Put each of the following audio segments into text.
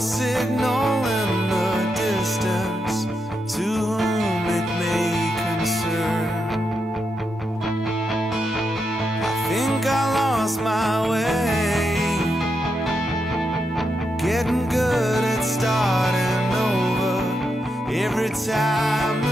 signal in the distance to whom it may concern. I think I lost my way, getting good at starting over every time.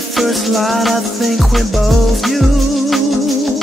that first light I think we both knew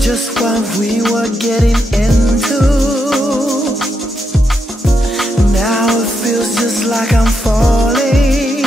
Just what we were getting into Now it feels just like I'm falling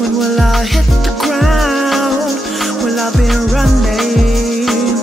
When will I hit the ground? Will I be running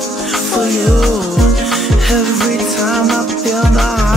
for you? Every time I feel my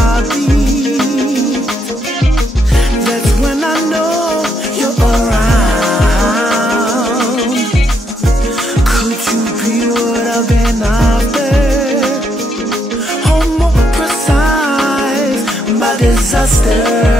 trust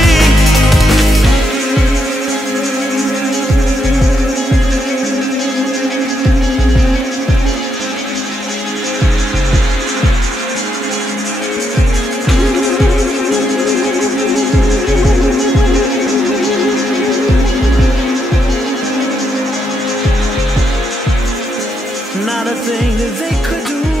everything that they could do.